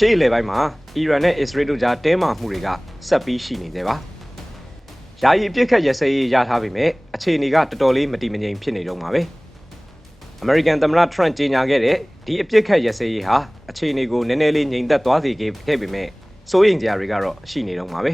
ရှေ့အလယ်ပိုင်းမှာအီရန်နဲ့အစ္စရေးတို့ကြားတင်းမာမှုတွေကဆက်ပြီးရှိနေသေးပါ။ယာယီပြစ်ခတ်ရစဲရေးရထားပေမဲ့အခြေအနေကတော်တော်လေးမတည်မငြိမ်ဖြစ်နေတော့မှာပဲ။ American သမ္မတ Trump ကြေညာခဲ့တဲ့ဒီအပြစ်ခတ်ရစဲရေးဟာအခြေအနေကိုနည်းနည်းလေးငြိမ်သက်သွားစေခဲ့ပေမဲ့စိုးရိမ်ကြတွေကတော့ရှိနေတော့မှာပဲ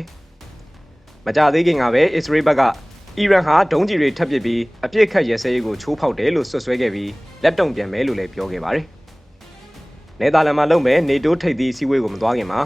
။မကြသေးခင်ကပဲအစ္စရေးဘက်ကအီရန်ဟာဒုံးကျည်တွေထပ်ပစ်ပြီးအပြစ်ခတ်ရစဲရေးကိုချိုးဖောက်တယ်လို့ဆွဆွဲခဲ့ပြီးလက်တုံပြန်မယ်လို့လည်းပြောခဲ့ပါတယ်။ နယ်သာလန်မှာလုပ်မဲ့နေတိုးထိပ်သီးအစည်းအဝေးကိုမသွားခင်မှာ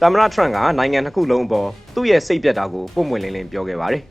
သမ္မတထရန့်ကနိုင်ငံတစ်ခုလုံးအပေါ်သူ့ရဲ့စိတ်ပြတ်တာကိုပုံမှန်လင်းလင်းပြောခဲ့ပါတယ်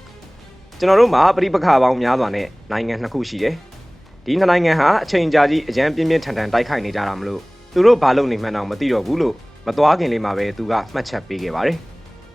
။ကျွန်တော်တို့မှာပြိပခါပေါင်းများစွာနဲ့နိုင်ငံနှစ်ခုရှိတယ်။ဒီနှစ်နိုင်ငံဟာအချိန်ကြာကြီးအကြမ်းပြင်းပြင်းထန်ထန်တိုက်ခိုက်နေကြတာမလို့သူတို့ဘာလုပ်နေမှန်းတော့မသိတော့ဘူးလို့မသွားခင်လေးမှာပဲသူကမှတ်ချက်ပေးခဲ့ပါတယ်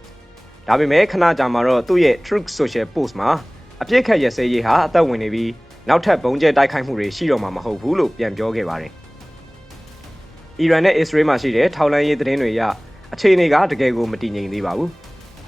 ။ဒါပေမဲ့ခဏကြာမှာတော့သူ့ရဲ့ Truth Social Post မှာအပြစ်ခတ်ရစဲရေးဟာအသက်ဝင်နေပြီးနောက်ထပ်ဘုံကျဲတိုက်ခိုက်မှုတွေရှိတော့မှာမဟုတ်ဘူးလို့ပြန်ပြောခဲ့ပါတယ်။ အီရန်နဲ့အစ္စရေးမှာရှိတဲ့ထောက်လန်းရေးသတင်းတွေအရအခြေအနေကတကယ်ကိုမတည်ငြိမ်သေးပါဘူး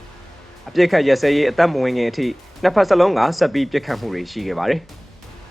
။အပြစ်ခတ်ရစဲရေးအသက်မဝင်ခင်အထိနှစ်ဖက်စလုံးကဆက်ပြီးပြစ်ခတ်မှုတွေရှိခဲ့ပါတယ်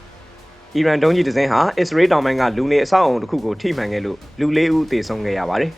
။အီရန်ဒုံးကြီးတစ်စင်းဟာအစ္စရေးတောင်ပိုင်းကလူနေအဆောက်အုံတစ်ခုကိုထိမှန်ခဲ့လို့လူလေးဦးသေဆုံးခဲ့ရပါတယ်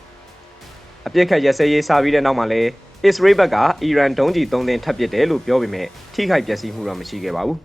။အပြစ်ခတ်ရစဲရေးစပြီးတဲ့နောက်မှာလည်းအစ္စရေးဘက်ကအီရန်ဒုံးကြီး၃သင်းထပ်ပစ်တယ်လို့ပြောပေမဲ့ထိခိုက်ပျက်စီးမှုတော့မရှိခဲ့ပါဘူး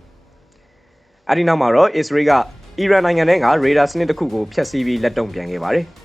။အဲဒီနောက်မှာတော့အစ္စရေးကအီရန်နိုင်ငံထဲကရေဒါစနစ်တစ်ခုကိုဖျက်ဆီးပြီးလက်တုံ့ပြန်ခဲ့ပါတယ်။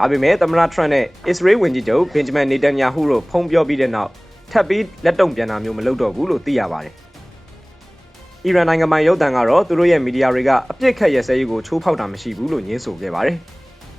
ဒါပေမဲ့သမ္မတထရန့်နဲ့အစ္စရေးဝန်ကြီးချုပ်ဘင်ဂျမန်နေတန်ယာဟုတို့ဖုံးပြောပြီးတဲ့နောက်ထပ်ပြီးလက်တုံ့ပြန်တာမျိုးမလုပ်တော့ဘူးလို့သိရပါတယ်။အီရန်နိုင်ငံပိုင်ရုပ်သံကတော့သူတို့ရဲ့မီဒီယာတွေကအပြစ်ခတ်ရစဲရေးကိုချိုးဖောက်တာမရှိဘူးလို့ညင်းဆိုခဲ့ပါတယ်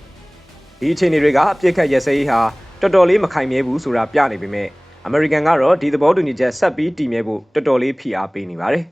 ။ဒီအခြေအနေတွေကအပြစ်ခတ်ရစဲရေးဟာတော်တော်လေးမခိုင်မြဲဘူးဆိုတာပြနေပေမဲ့အမေရိကန်ကတော့ဒီသဘောတူညီချက်ဆက်ပြီးတည်မြဲဖို့တော်တော်လေးဖိအားပေးနေပါတယ်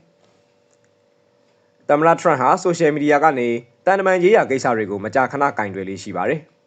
။သမ္မတထရန့်ဟာဆိုရှယ်မီဒီယာကနေတန်တမန်ရေးရာကိစ္စတွေကိုမကြာခဏကင်တွယ်လေးရှိပါတယ်။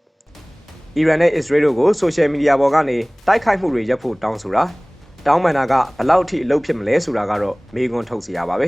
အီရန်နဲ့အစ္စရေးတို့ကိုဆိုရှယ်မီဒီယာပေါ်ကနေတိုက်ခိုက်မှုတွေရပ်ဖို့တောင်းဆိုတာတောင်းပန်တာကဘလောက်ထိအလုပ်ဖြစ်မလဲဆိုတာကတော့မေးခွန်းထုတ်စရာပါပဲ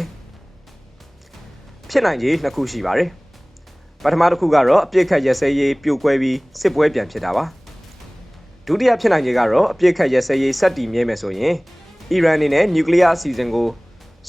။ဖြစ်နိုင်ခြေနှစ်ခုရှိပါတယ်။ပထမတစ်ခုကတော့အပြစ်ခတ်ရစဲရေးပြိုကွဲပြီးစစ်ပွဲပြန်ဖြစ်တာပါ။ဒုတိယဖြစ်နိုင်ခြေကတော့အပြစ်ခတ်ရစဲရေးစက်တီမြဲမယ်ဆိုရင်အီရန်အနေနဲ့နျူကလ িয়ার အစီအစဉ်ကို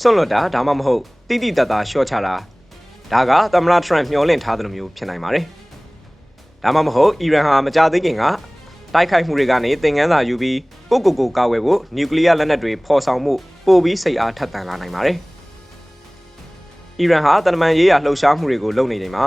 စွန့်လွတ်တာဒါမှမဟုတ်တိတိတတ်တာရှော့ချတာဒါကသမ္မတထရန့်မျှော်လင့်ထားသလိုမျိုးဖြစ်နိုင်ပါတယ်။ ဒါမှမဟုတ်အီရန်ဟာမကြသေးခင်ကတိုက်ခိုက်မှုတွေကနေသင်ခန်းစာယူပြီးကိုကိုကိုကာဝယ်ဖို့နျူကလ িয়ার လက်နက်တွေဖော်ဆောင်မှုပိုပြီးစိတ်အားထက်သန်လာနိုင်ပါတယ်။အီရန်ဟာတန်တမန်ရေးရာလှုပ်ရှားမှုတွေကိုလုပ်နေချိန်မှာ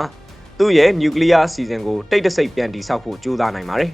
သူ့ရဲ့နျူကလ িয়ার အစီအစဉ်ကိုတိတ်တဆိတ်ပြန်တိစောက်ဖို့ကြိုးစားနိုင်ပါတယ်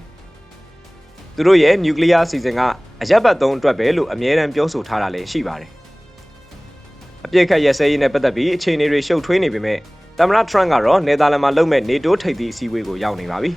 ။သူတို့ရဲ့နျူကလ িয়ার အစီအစဉ်ကအရက်ဘတ်သုံးအတွက်ပဲလို့အမြဲတမ်းပြောဆိုထားတာလည်းရှိပါတယ်။အပြစ်ခတ်ရစဲရေးနဲ့ပတ်သက်ပြီးအခြေအနေတွေရှုပ်ထွေးနေပေမဲ့ သမ္မတထရန့်ကတော့နယ်သာလန်မှာလုပ်မဲ့နေတိုးထိပ်သီးအစည်းအဝေးကိုရောက်နေပါပြီ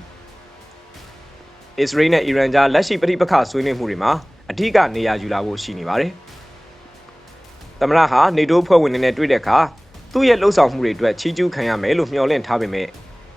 ။အစ္စရေးနဲ့အီရန်ကြားလက်ရှိပြည်ပခဆွေးနွေးမှုတွေမှာအထူးကနေရာယူလာဖို့ရှိနေပါတယ်။သမ္မတဟာနေတိုးဖွဲ့ဝင်တွေနဲ့တွေ့တဲ့အခါသူ့ရဲ့လှုပ်ဆောင်မှုတွေအတွက်ချီးကျူးခံရမယ်လို့မျှော်လင့်ထားပေမဲ့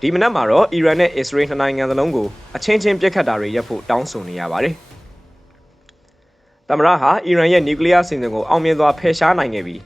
ဒီမနက်မှာတော့အီရန်နဲ့အစ္စရေးနှစ်နိုင်ငံစလုံးကိုအချင်းချင်းပြစ်ခတ်တာတွေရပ်ဖို့တောင်းဆိုနေရပါတယ်။သမ္မတဟာအီရန်ရဲ့နျူကလ িয়ার စီစဉ်ကိုအောင်မြင်စွာဖယ်ရှားနိုင်ခဲ့ပြီး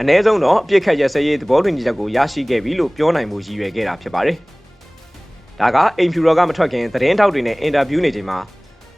အ ਨੇ ဆုံးတော့အပြစ်ခတ်ရစရေးသဘောတူညီချက်ကိုရရှိခဲ့ပြီလို့ပြောနိုင်မှုရည်ရွယ်ခဲ့တာဖြစ်ပါတယ်။ဒါကအိမ်ဖြူတော်ကမထွက်ခင်သတင်းထောက်တွေနဲ့အင်တာဗျူးနေချိန်မှာ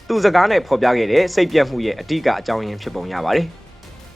သူ့စကားနဲ့ဖော်ပြခဲ့တဲ့စိတ်ပြတ်မှုရဲ့အဓိကအကြောင်းရင်းဖြစ်ပုံရပါတယ်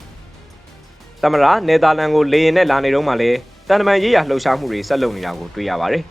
။သမ္မတနယ်သာလန်ကိုလေရင်နဲ့လာနေတော့မှလည်းတန်တမန်ရေးရလှုပ်ရှားမှုတွေဆက်လုပ်နေတာကိုတွေ့ရပါတယ်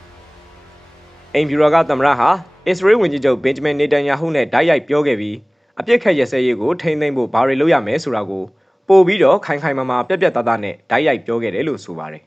။အိမ်ဖြူတော်ကသမ္မတဟာအစ္စရေးဝန်ကြီးချုပ်ဘင်ဂျမင်နေတန်ယာဟုနဲ့ဓာတ်ရိုက်ပြောခဲ့ပြီးအပြစ်ခတ်ရစဲရေးကိုထိန်းသိမ်းဖို့ဘာတွေလုပ်ရမလဲဆိုတာကို ပို့ပြီးတော့ခိုင်ခိုင်မာမာပြက်ပြက်သားသားနဲ့ဓာတ်ရိုက်ပြောခဲ့တယ်လို့ဆိုပါတယ်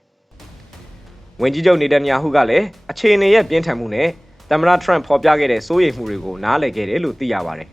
။ဝန်ကြီးချုပ်နေတန်ယာဟုကလည်းအခြေအနေရဲ့ပြင်းထန်မှုနဲ့သမ္မတထရန့်ဖော်ပြခဲ့တဲ့စိုးရိမ်မှုတွေကိုနားလည်ခဲ့တယ်လို့သိရပါတယ်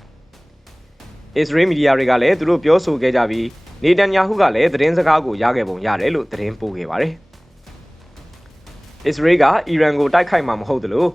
။အစ္စရေးမီဒီယာတွေကလည်းသူတို့ပြောဆိုခဲ့ကြပြီးနေတန်ယာဟုကလည်းသတင်းစကားကိုရခဲ့ပုံရတယ်လို့သတင်းပို့ခဲ့ပါတယ်။အစ္စရေးကအီရန်ကိုတိုက်ခိုက်မှာမဟုတ်သလို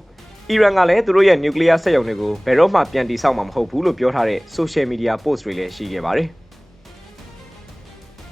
အီရန်ကလည်းသူတို့ရဲ့နျူကလ িয়ার စက်ရုံတွေကိုဘယ်တော့မှပြန်တိစောက်မှာမဟုတ်ဘူးလို့ပြောထားတဲ့ social media post တွေလည်းရှိခဲ့ပါတယ်။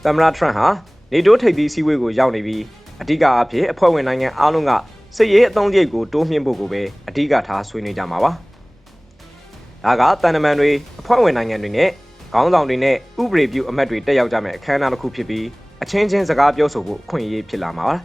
သမ္မတထရန့်ဟာနေတိုးထိပ်သီးစည်းဝေးကိုရောက်နေပြီးအဓိကအဖြစ်အဖွဲ့ဝင်နိုင်ငံအားလုံးကစစ်ရေးအသုံးစရိတ်ကိုတိုးမြှင့်ဖို့ကိုပဲအဓိကထားဆွေးနွေးကြမှာပါ။ဒါကတန်တမန်တွေအဖွဲ့ဝင်နိုင်ငံတွေနဲ့ခေါင်းဆောင်တွေနဲ့ဥပဒေပြုအမတ်တွေတက်ရောက်ကြမယ့်အခမ်းအနားတစ်ခုဖြစ်ပြီးအချင်းချင်းစကားပြောဆိုဖို့အခွင့်အရေးဖြစ်လာမှာပါ။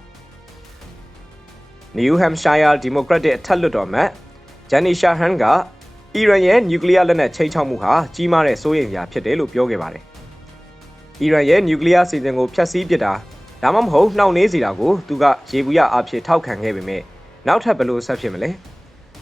New Hampshire Democratic အထက်လွှတ်တော်မှဂျန်နီရှာဟန်ကအီရန်ရဲ့နျူကလ িয়ার လက်နက်ချိတ်ချောက်မှုဟာကြီးမားတဲ့စိုးရိမ်စရာဖြစ်တယ်လို့ပြောခဲ့ပါတယ်။ အီရန်ရဲ့နျူကလ িয়ার စီစဉ်ကိုဖျက်ဆီးပစ်တာဒါမှမဟုတ်နှောင့်နှေးစေတာကိုသူကရေဘူးရအဖြစ်ထောက်ခံခဲ့ပေမဲ့နောက်ထပ်ဘယ်လိုဆက်ဖြစ်မလဲ။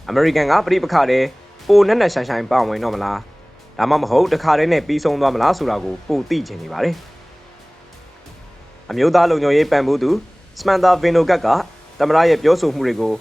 အမေရိကန်ကပြိပခတဲ့ပိုနဲ့နဲ့ဆိုင်ဆိုင်ပါဝင်တော့မလားဒါမှမဟုတ်တခါတည်းနဲ့ပြီးဆုံးသွားမလားဆိုတာကိုပိုသိချင်နေပါတယ်အမျိုးသားလုံခြုံရေးပံ့ပိုးသူစမန်သာဗင်နိုကတ်ကသမရရဲ့ပြောဆိုမှုတွေကို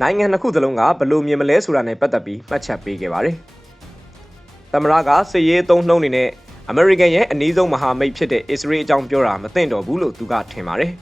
နိုင်ငံတစ်ခုသလုံးကဘယ်လိုမြင်မလဲဆိုတာနဲ့ပတ်သက်ပြီးမှတ်ချက်ပေးခဲ့ပါတယ်သမရကစစ်ရေးအုံနှုံးနေတဲ့ အမေရိကန်ရဲ့အနည်းဆုံးမဟာမိတ်ဖြစ်တဲ့အစ္စရေးအကြောင်းပြောတာမသင့်တော်ဘူးလို့သူကထင်ပါတယ်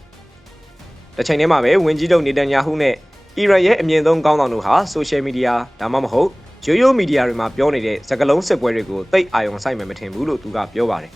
။တစ်ချိန်တည်းမှာပဲဝင်ကြီးချုပ်နေတန်ယာဟုနဲ့အီရန်ရဲ့အမြင့်ဆုံးကောင်းဆောင်တို့ဟာဆိုရှယ်မီဒီယာဒါမှမဟုတ်ရိုးရိုးမီဒီယာတွေမှာပြောနေတဲ့စကားလုံးစစ်ပွဲတွေကိုတိတ်အာရုံစိုက်မယ်မထင်ဘူးလို့သူကပြောပါတယ်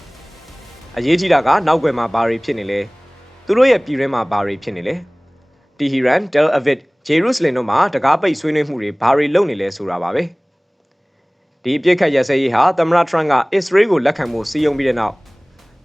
။အရေးကြီးတာကနောက်ွယ်မှာဘာတွေဖြစ်နေလဲ။သူတို့ရဲ့ပြည်တွင်းမှာဘာတွေဖြစ်နေလဲ။တီဟီရန်၊ဒဲလ်အဗစ်၊ဂျေရုဆလင်တို့မှာတကားပိတ်ဆွေးနွေးမှုတွေဘာတွေလုပ်နေလဲဆိုတာပါပဲ။ ဒီပြစ်ခတ်ရစဲရေးဟာသမ္မတထရန့်ကအစ္စရေးကိုလက်ခံမှုစီယုံပြီးတဲ့နောက်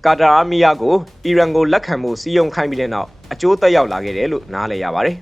ကာတာအာမီယာကိုအီရန်ကိုလက်ခံမှုစီယုံခိုင်းပြီးတဲ့နောက်အကျိုးသက်ရောက်လာခဲ့တယ်လို့နားလည်ရပါတယ်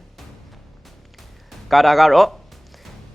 ။ကာတာကတော့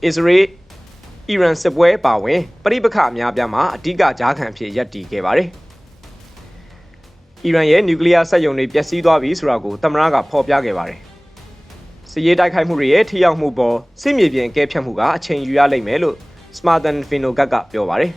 အစ္စရေးအီရန်စစ်ပွဲပါဝင်ပြိပခအများပြားမှာအဓိကကြားခံဖြစ်ရပ်တည်ခဲ့ပါတယ်။အီရန်ရဲ့နျူကလ িয়ার စက်ရုံတွေပျက်စီးသွားပြီဆိုတာကိုသမ္မတကဖော်ပြခဲ့ပါတယ်။စစ်ရေးတိုက်ခိုက်မှုတွေရဲ့ထိရောက်မှုပေါ်စစ်မြေပြင်အကဲဖြတ်မှုကအချိန်ယူရလိမ့်မယ်လို့ စမာတန်ဖီနိုကတ်ကပြောပါတယ်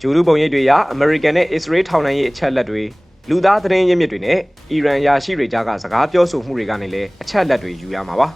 ဂျူရူပုံရိပ်တွေရအမေရိကန်နဲ့အစ္စရေးထောင်နှံရေးအချက်လက်တွေလူသားသတင်းရင်းမြစ်တွေနဲ့အီရန်ရာရှိတွေကြားကစကားပြောဆိုမှုတွေကနေလည်းအချက်လက်တွေယူရမှာပါ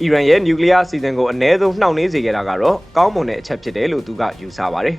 အီရန်ရဲ့နျူကလ িয়ার အစီအစဉ်ကိုအ ਨੇ ဆုံးနှောင့်နှေးစေခဲ့တာကတော့ကောင်းမွန်တဲ့အချက်ဖြစ်တယ်လို့သူကယူဆပါတယ်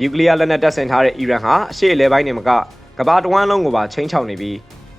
နျူကလ িয়ার လက်နက်တပ်ဆင်ထားတဲ့အီရန်ဟာအရှေ့အလဲပိုင်းနေမကကမ္ဘာတဝန်းလုံးကိုပါချိန်ချောက်နေပြီး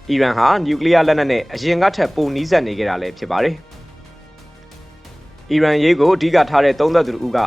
အီရန်ဟာနျူကလ িয়ার လက်နက်နဲ့အရင်ကထက်ပိုနီးစပ်နေကြတာလည်းဖြစ်ပါတယ်။ အီရန်ရေးကိုအဓိကထားတဲ့သုံးသက်သူတို့က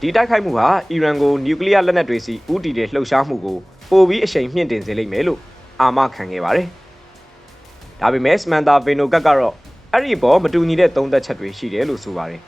ဒီတိုက်ခိုက်မှုဟာအီရန်ကိုနျူကလ িয়ার လက်နက်တွေစီဦးတည်တဲ့လှုပ်ရှားမှုကိုပိုပြီးအရှိန်မြင့်တင်စေလိမ့်မယ်လို့အာမခံခဲ့ပါတယ်။ဒါပေမဲ့စမန်တာဗေနိုကတ်ကတော့အဲ့ဒီပေါ်မတူညီတဲ့သုံးသက်ချက်တွေရှိတယ်လို့ဆိုပါတယ်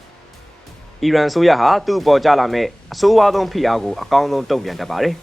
။အီရန်ဆိုရဟာသူ့အပေါ်ကြလာမဲ့အဆိုးဝါးဆုံးဖိအားကိုအကောင်းဆုံးတုံ့ပြန်တတ်ပါတယ်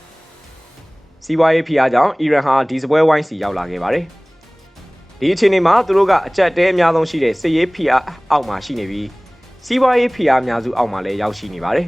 ။စီးပွားရေးဖိအားကြောင့်အီရန်ဟာဒီစပွဲဝိုင်းစီရောက်လာခဲ့ပါတယ်။ဒီအခြေအနေမှာသူတို့ကအကြက်တဲအများဆုံးရှိတဲ့စစ်ရေးဖိအားအောက်မှာရှိနေပြီး စီးပွားရေးဖိအားများစုအောက်မှာလည်းရောက်ရှိနေပါတယ်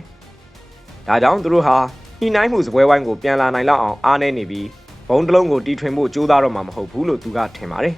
။ဒါကြောင့်သူတို့ဟာညှိနှိုင်းမှုစပွဲဝိုင်းကိုပြန်လာနိုင်လောက်အောင်အားနည်းနေပြီးဘုံတလုံးကိုတီထွင်ဖို့ကြိုးစားတော့မှာမဟုတ်ဘူးလို့သူကထင်ပါတယ်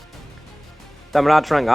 ။သမ္မတထရန့်က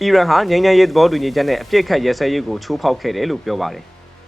အီရန်ဟာငြိမ်းချမ်းရေးသဘောတူညီချက်နဲ့အပြစ်ခတ်ရဲစဲရေးကိုချိုးဖောက်ခဲ့တယ်လို့ပြောပါတယ်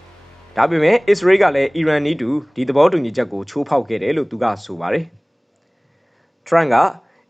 ။ဒါပေမဲ့အစ္စရေးကလည်းအီရန်နီးတူဒီသဘောတူညီချက်ကိုချိုးဖောက်ခဲ့တယ်လို့သူကဆိုပါတယ်။ထရန့်က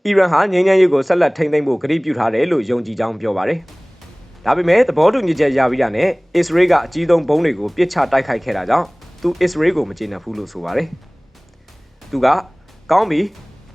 အီရန်ဟာငြိမ်းချမ်းရေးကိုဆက်လက်ထိန်းသိမ်းဖို့ကတိပြုထားတယ်လို့ယုံကြည်ကြောင်းပြောပါတယ်။ ဒါပေမဲ့သဘောတူညီချက်ရပြီးတာနဲ့အစ္စရေးကအကြီးဆုံးဘုံတွေကိုပစ်ချတိုက်ခိုက်ခဲ့တာကြောင့်သူအစ္စရေးကိုမကျေနပ်ဘူးလို့ဆိုပါတယ်။သူကကောင်းပြီ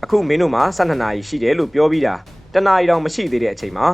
အခုမင်းတို့မှာ12နာရီရှိတယ်လို့ပြောပြီးတာတနာရီတောင်မရှိသေးတဲ့အချိန်မှာ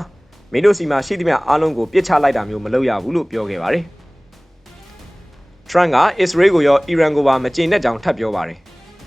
မင်းတို့စီမှာရှိသမျှအားလုံးကိုပစ်ချလိုက်တာမျိုးမလုပ်ရဘူးလို့ပြောခဲ့ပါတယ်။ထရန့်ကအစ္စရေးကိုရောအီရန်ကိုပါမကျေနပ်ကြောင်ထပ်ပြောပါတယ်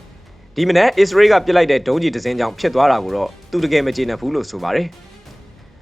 ။ဒီမနေ့အစ္စရေးကပစ်လိုက်တဲ့ဒုံးကျည်တစ်စင်းကြောင့်ဖြစ်သွားတာကိုတော့သူတကယ်မကျေနပ်ဘူးလို့ဆိုပါတယ်။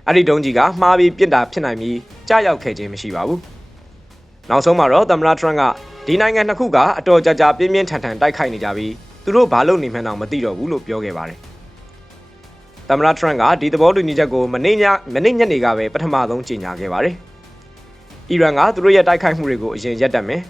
အဲ့ဒီဒုံးကြီးကမှားပြီးပြစ်တာဖြစ်နိုင်ပြီးကြားရောက်ခဲ့ခြင်းမရှိပါဘူးနောက်ဆုံးမှာတော့သမ္မတထရန့်ကဒီနိုင်ငံနှစ်ခုကအတော်ကြာကြာပြင်းပြင်းထန်ထန်တိုက်ခိုက်နေကြပြီးသူတို့ဘာလို့နေမှန်းတော့မသိတော့ဘူးလို့ပြောခဲ့ပါတယ်သမ္မတထရန့်ကဒီသဘောတူညီချက်ကိုမနေ့ညမနေ့ညနေကပဲပထမဆုံးကြေညာခဲ့ပါတယ်အီရန်ကသူတို့ရဲ့တိုက်ခိုက်မှုတွေကိုအရင်ရပ်တန့်မယ်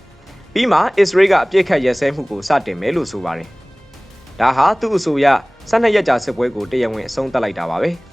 ပြီးမှအစ္စရေးကအပြစ်ခတ်ရဲစဲမှုကိုစတင်မယ်လို့ဆိုပါတယ်ဒါဟာသူ့အဆိုအရ12ရက်ကြာစစ်ပွဲကိုတရားဝင်အဆုံးသတ်လိုက်တာပါပဲ။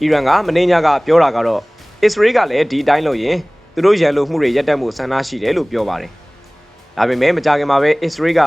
အီရန်ကမင်းညကပြောတာကတော့အစ္စရေးကလည်းဒီတိုင်းလို့ရင်သူတို့ရန်လိုမှုတွေရပ်တန့်မှုဆန္ဒရှိတယ်လို့ပြောပါတယ်။ဒါပေမဲ့မကြခင်မှာပဲအစ္စရေးက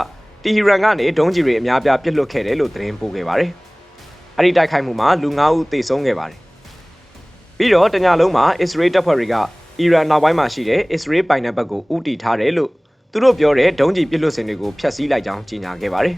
တီဟီရန်ကနေဒုံးကျည်တွေအများပြားပစ်လွတ်ခဲ့တယ်လို့သတင်းပို့ခဲ့ပါတယ်။အဲ့ဒီတိုက်ခိုက်မှုမှာလူ9ဦးသေဆုံးခဲ့ပါတယ်။ပြီးတော့တညလုံးမှာအစ္စရေးတပ်ဖွဲ့တွေကအီရန်နောက်ပိုင်းမှာရှိတဲ့အစ္စရေးပိုင်နယ်ဘက်ကိုဦးတည်ထားတယ်လို့သူတို့ပြောတဲ့ဒုံးကျည်ပစ်လွတ်စင်တွေကိုဖျက်ဆီးလိုက်ကြောင်းကြေညာခဲ့ပါတယ်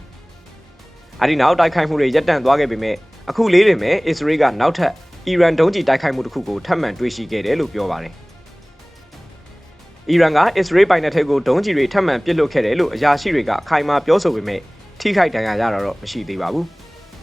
။အဲဒီနောက်တိုက်ခိုက်မှုတွေရပ်တန့်သွားခဲ့ပေမဲ့အခုလေးတွင်ပဲအစ္စရေးကနောက်ထပ် အီရန်ဒုံးကျည်တိုက်ခိုက်မှုတစ်ခုကိုထပ်မံတွေ့ရှိခဲ့တယ်လို့ပြောပါတယ်။အီရန်ကအစ္စရေးပိုင်နက်ထဲကိုဒုံးကျည်တွေထပ်မံပစ်လွှတ်ခဲ့တယ်လို့အရာရှိတွေကအခိုင်အမာပြောဆိုပေမဲ့ထိခိုက်ဒဏ်ရာရတာတော့မရှိသေးပါဘူး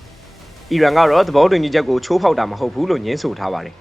။အီရန်ကတော့သဘောတူညီချက်ကိုချိုးဖောက်တာမဟုတ်ဘူးလို့ညင်းဆိုထားပါတယ်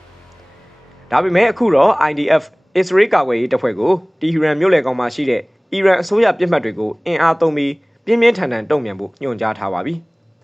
။ဒါပေမဲ့အခုတော့ IDF အစ္စရေးကာကွယ်ရေးတပ်ဖွဲ့ကိုတီဟီရန်မြို့လယ်ကောင်မှာရှိတဲ့အီရန်အစိုးရပြစ်မှတ်တွေကိုအင်အားသုံးပြီးပြင်းပြင်းထန်ထန်တုံ့ပြန်ဖို့ညွှန်ကြားထားပါပြီ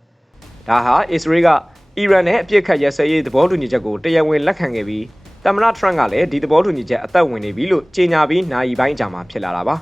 ။ဒါဟာအစ္စရေးက အီရန်နဲ့အပြစ်ခတ်ရစဲရေးသဘောတူညီချက်ကိုတရားဝင်လက်ခံခဲ့ပြီးသမ္မတထရန့်ကလည်းဒီသဘောတူညီချက်အသက်ဝင်နေပြီလို့ကြေညာပြီးနိုင်ပိုင်းကြာမှာဖြစ်လာတာပါ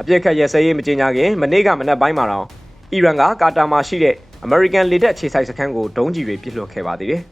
အပြစ်ခတ်ရစဲရေးမကြေညာခင်မနေ့ကမနက်ပိုင်းမှာတော့အီရန်ကကာတာမှာရှိတဲ့အမေရိကန်လေတပ်ခြေဆိုင်စခန်းကိုဒုံးကျည်တွေပစ်လွှတ်ခဲ့ပါသေးတယ်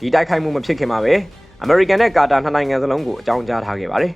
ဒီတိုက်ခိုက်မှုမဖြစ်ခင်မှာပဲအမေရိကန်နဲ့ကာတာနှစ်နိုင်ငံစလုံးကိုအကြောင်းကြားထားခဲ့ပါတယ်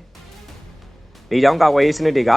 ။လေကြောင်းကာကွယ်ရေးစနစ်တွေက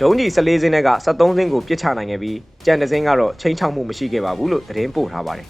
ဒုံးကြီး14စင်းနဲ့က73စင်းကိုပစ်ချနိုင်ခဲ့ပြီးကြံတစ်စင်းကတော့ချိန်ချောက်မှုမရှိခဲ့ပါဘူးလို့သတင်းပို့ထားပါတယ်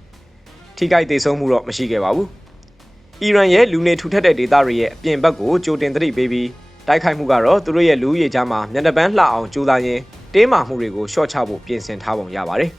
။ထိခိုက်ဒေဆုံးမှုတော့မရှိခဲ့ပါဘူး။အီရန်ရဲ့လူနေထူထပ်တဲ့ဒေသတွေရဲ့အပြင်ဘက်ကိုကြိုတင်သတိပေးပြီးတိုက်ခိုက်မှုကတော့သူတို့ရဲ့လူဦးရေကြားမှာမျက်နှာပန်းလှအောင်ကြိုးစားရင်းတင်းမာမှုတွေကိုရှော့ချဖို့ပြင်ဆင်ထားပုံရပါတယ်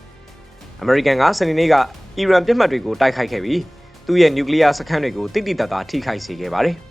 ။အမေရိကန်ကစနေနေ့ကအီရန်ပြစ်မှတ်တွေကိုတိုက်ခိုက်ခဲ့ပြီးသူ့ရဲ့နျူကလ িয়ার စခန်းတွေကိုတိတိတတ်တာထိခိုက်စေခဲ့ပါတယ်။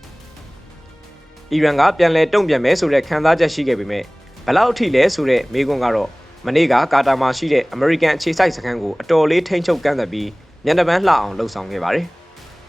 အီရန်ကပြန်လည်တုံ့ပြန်မယ်ဆိုတဲ့ခံစားချက်ရှိခဲ့ပေမဲ့ဘလောက်အထိလဲဆိုတဲ့မေးခွန်းကတော့မနေ့ကကာတာမှာရှိတဲ့အမေရိကန်အခြေစိုက်စခန်းကိုအတော်လေးထိန်းချုပ်ကန့်သက်ပြီးမျက်နှာပန်းလှအောင်လှုပ်ဆောင်ခဲ့ပါတယ်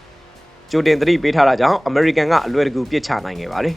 ။ကြိုတင်သတိပေးထားတာကြောင့်အမေရိကန်ကအလွယ်တကူပစ်ချနိုင်ခဲ့ပါတယ်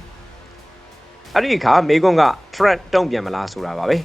။အဲ့ဒီအခါမေးခွန်းက Trump တုံ့ပြန်မလားဆိုတာပါပဲ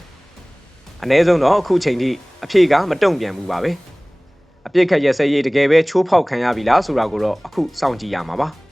။အ ਨੇ ဆုံးတော့အခုချိန်ထိအဖြေကမတုံ့ပြန်ဘူးပါပဲ။အပြစ်ခတ်ရက်စဲရေးတကယ်ပဲချိုးဖောက်ခံရပြီလားဆိုတာကိုတော့အခုစောင့်ကြည့်ရမှာပါ။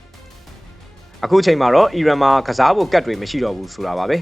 အခုချိန်မှာတော့အီရန်မှာကစားဖို့ကတ်တွေမရှိတော့ဘူးဆိုတာပါပဲ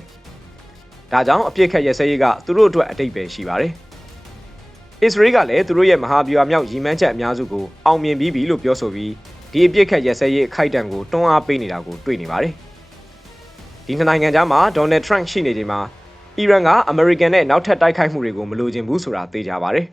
။ဒါကြောင့်အပြစ်ခတ်ရက်စဲရေးကသူတို့အတွက်အတိတ်ပဲရှိပါတယ်။အစ္စရေးကလည်းသူတို့ရဲ့မဟာဗျူဟာမြောက်ရည်မှန်းချက်အများစုကိုအောင်မြင်ပြီးပြီလို့ပြောဆိုပြီးဒီအပြစ်ခတ်ရက်စဲရေးအခိုက်အတန့်ကိုတွန်းအားပေးနေတာကိုတွေ့နေပါတယ်။ဒီနှစ်နိုင်ငံကြားမှာဒေါ်နယ်ထရန့်ရှိနေချိန်မှာအီရန်ကအမေရိကန်နဲ့နောက်ထပ်တိုက်ခိုက်မှုတွေကိုမလိုချင်ဘူးဆိုတာသိကြပါတယ်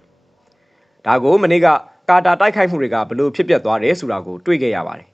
။ဒါကိုမနေ့ကကာတာတိုက်ခိုက်မှုတွေကဘလို့ဖြစ်ပျက်သွားတယ်ဆိုတာကိုတွေ့ခဲ့ရပါတယ်။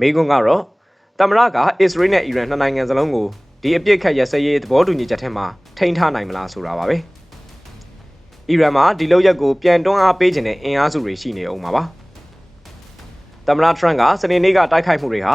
မေကွန်းကတော့တမရကအစ္စရေးနဲ့အီရန်နှစ်နိုင်ငံစလုံးကိုဒီအပြစ်ခတ်ရစရေးသဘောတူညီချက်ထဲမှာထိန်းထားနိုင်မလားဆိုတာပါပဲ။အီရန်မှာဒီလောက်ရက်ကိုပြန်တွန်းအားပေးခြင်းနဲ့အင်အားစုတွေရှိနေအောင်ပါပါ။တမရထရန့်ကစနေနေ့ကတိုက်ခိုက်မှုတွေဟာ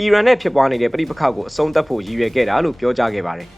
အီရန်နဲ့ဖြစ်ပွားနေတဲ့ပြည်ပခါကိုအဆုံးသတ်ဖို့ရည်ရွယ်ခဲ့တာလို့ပြောကြားခဲ့ပါတယ်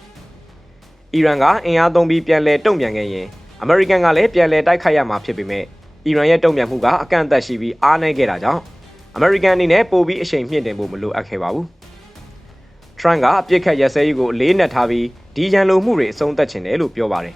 ။အီရန်ကအင်အားသုံးပြီးပြန်လည်တုံ့ပြန်ခဲ့ရင်အမေရိကန်ကလည်းပြန်လည်တိုက်ခိုက်ရမှာဖြစ်ပေမဲ့အီရန်ရဲ့တုံ့ပြန်မှုကအကန့်အသတ်ရှိပြီးအားနည်းခဲ့တာကြောင့် အမေရိကန်အနေနဲ့ပိုပြီးအချိန်မြင့်တင်ဖို့မလိုအပ်ခဲ့ပါဘူး။ Trump ကအပြစ်ခတ်ရက်စဲရေးကိုအလေးနက်ထားပြီးဒီရန်လိုမှုတွေအဆုံးသတ်ခြင်းတယ်လို့ပြောပါတယ်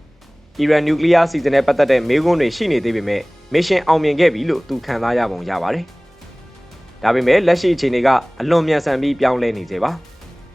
။အီရန်နျူကလ িয়ার စီဇန်နဲ့ပတ်သက်တဲ့မေးခွန်းတွေရှိနေသေးပေမဲ့မစ်ရှင်အောင်မြင်ခဲ့ပြီလို့သူခံစားရပုံရပါတယ်။ဒါပေမဲ့လက်ရှိအခြေအနေကအလွန်မြန်ဆန်ပြီးပြောင်းလဲနေသေးပါ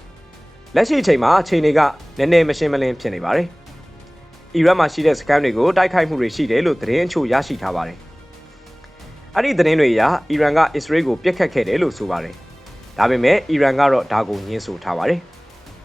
။လက်ရှိအချိန်မှာအခြေအနေကနည်းနည်းမရှင်းမလင်းဖြစ်နေပါတယ်။အီရတ်မှာရှိတဲ့စကန်တွေကိုတိုက်ခိုက်မှုတွေရှိတယ်လို့သတင်းအချို့ရရှိထားပါတယ်။ အဲ့ဒီသတင်းတွေအရအီရန်ကအစ္စရေးကိုပြစ်ခတ်ခဲ့တယ်လို့ဆိုပါတယ်။ဒါပေမဲ့အီရန်ကတော့ဒါကိုညှင်းဆိုထားပါတယ်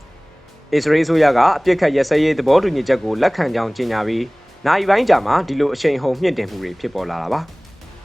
။အစ္စရေးဆိုရကအပြစ်ခတ်ရစရေးသဘောတူညီချက်ကိုလက်ခံကြောင်းကြေညာပြီးနိုင်ပိုင်းကြာမှာဒီလိုအချိန်ဟုန်မြင့်တင်မှုတွေဖြစ်ပေါ်လာတာပါ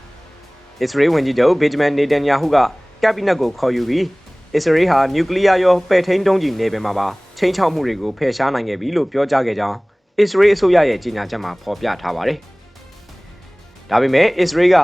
။အစ္စရေးဝန်ကြီးချုပ်ဘေဂျမန်နေတန်ယာဟုကကက်ဘိနက်ကိုခေါ်ယူပြီးအစ္စရေးဟာနျူကလ িয়ার ရောပဲ့ထိန်းတုံးကြီးနေပင်မှာပါချိန်ချောက်မှုတွေကိုဖယ်ရှားနိုင်ခဲ့ပြီလို့ပြောကြားခဲ့ကြောင်းအစ္စရေးအစိုးရရဲ့ကြေညာချက်မှာဖော်ပြထားပါတယ်။ဒါပေမဲ့အစ္စရေးက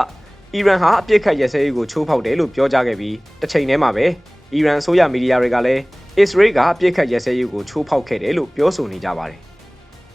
အီရန်ဟာအပြစ်ခတ်ရစရေးကိုချိုးဖောက်တယ်လို့ပြောကြားခဲ့ပြီးတစ်ချိန်တည်းမှာပဲအီရန်အစိုးရမီဒီယာတွေကလည်းအစ္စရေးကအပြစ်ခတ်ရစရေးကိုချိုးဖောက်ခဲ့တယ်လို့ပြောဆိုနေကြပါတယ်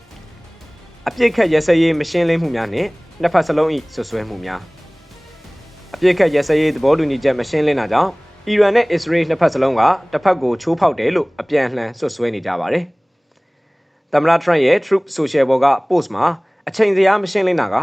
။အပြစ်ခတ်ရစရေးမရှင်းလင်းမှုများနဲ့နှစ်ဖက်စလုံး၏ဆွဆွဲမှုများအပြစ်ခတ်ရစရေးသဘောတူညီချက်မရှင်းလင်းတာကြောင့်အီရန်နဲ့အစ္စရေးနှစ်ဖက်စလုံးကတစ်ဖက်ကိုချိုးဖောက်တယ်လို့အပြန်အလှန်ဆွဆွဲနေကြပါတယ်။သမ္မတထရန့်ရဲ့ Truth Social ပေါ်က post မှာအချိန်စရာမရှင်းလင်းတာက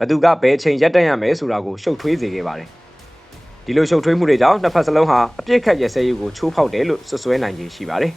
ဘသူကဘယ်အချိန်ရက်တန့်ရမယ်ဆိုတာကိုရှုပ်ထွေးစေခဲ့ပါတယ်။ဒီလိုရှုပ်ထွေးမှုတွေကြောင့်နှစ်ဖက်စလုံးဟာအပြစ်ခတ်ရစဲရေးကိုချိုးဖောက်တယ်လို့ဆွဆွဲနိုင်ခြင်းရှိပါတယ်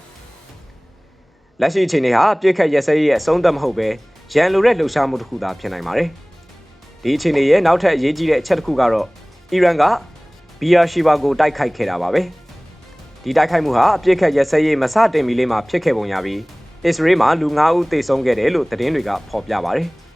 ။လက်ရှိအချိန်တွေဟာအပြစ်ခတ်ရစဲရေးရဲ့အဆုံးသတ်မဟုတ်ပဲရန်လိုတဲ့လှုပ်ရှားမှုတစ်ခုသာဖြစ်နိုင်ပါတယ်။ဒီအချိန်တွေရဲ့နောက်ထပ်အရေးကြီးတဲ့အချက်တစ်ခုကတော့အီရန်ကဘီယာရှီဘာကိုတိုက်ခိုက်ခဲ့တာပါပဲ။ဒီတိုက်ခိုက်မှုဟာအပြစ်ခတ်ရစဲရေးမစတင်မီလေးမှာဖြစ်ခဲ့ပုံရပြီးအစ္စရေးမှာလူ9ဦးသေဆုံးခဲ့တယ်လို့သတင်းတွေကဖော်ပြပါတယ်။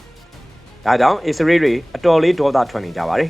ဒါကြောင့်အစ္စရေးတွေအတော်လေးဒေါသထွက်နေကြပါတယ်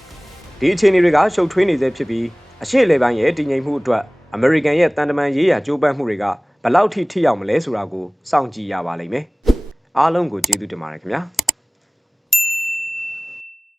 ။ဒီအခြေအနေတွေကရှုပ်ထွေးနေသေးဖြစ်ပြီးအရှေ့လေပိုင်းရဲ့တည်ငြိမ်မှုအတွက်အမေရိကန်ရဲ့တန်တမန်ရေးရာကြိုးပမ်းမှုတွေကဘလောက်ထိထိရောက်မလဲဆိုတာကိုစောင့်ကြည့်ရပါလိမ့်မယ်။အားလုံးကိုကျေးဇူးတင်ပါတယ်ခင်ဗျာ။